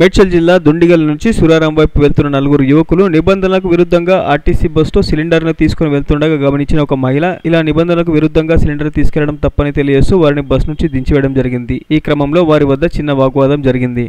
మేడ్చల్ జిల్లా దుండిగల్ నుంచి సురారాం వైపు వెళ్తున్న నలుగురు యువకులు నిబంధనలకు విరుద్ధంగా ఆర్టీసీ బస్సులో సిలిండర్ను తీసుకుని వెళ్తుండగా గమనించిన ఒక మహిళ ఇలా నిబంధనలకు విరుద్ధంగా సిలిండర్ తీసుకెళ్ళడం తప్పని తెలియజేస్తూ వారిని బస్ నుంచి దించివేయడం జరిగింది. ఈ క్రమంలో వారి వద్ద చిన్న వాగ్వాదం జరిగింది.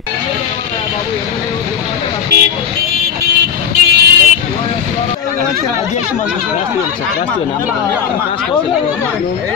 sir. Trust your number. Trust your number.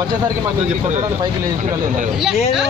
వచ్చేసరికి మాకు కొట్టడానికి పైకి లేదు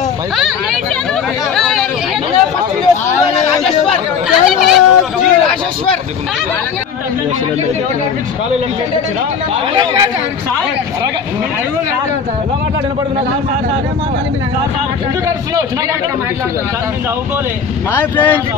హాయ్ ఫ్రెండ్స్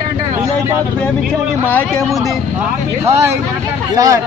ప్రేమించండి. మా అయితే ఏముంది? హాయ్ సార్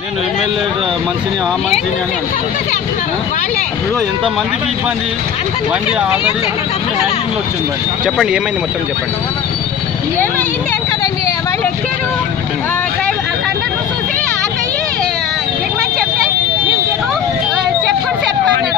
నేను ఎమ్మెల్యే మనిషిని ఆ మనిషిని అని ఇప్పుడు ఎంత మందికి ఇబ్బంది? బండి ఆల్రెడీ వచ్చింది చెప్పండి ఏమైంది మొత్తం చెప్పండి. కండక్టర్ చూసి దిగమని చెప్తే దిగు చెప్పాను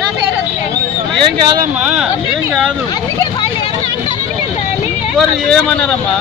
నా పేరు వదిలేదు. ఏం కాదమ్మా ఏం కాదు. అందుకే వాళ్ళు ఏమైనా అంటారని నేను- నేను ఏం ఎవరు ఏమన్నారమ్మా?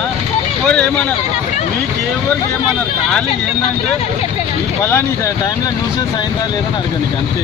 ఎవరు ఏమన్నారు? మీకు ఎవరికి ఏమన్నారు? ఖాళీ ఏంటంటే ఈ ఫలాని టైంలో న్యూసెస్ అయిందా లేదని అడగండి అంతే.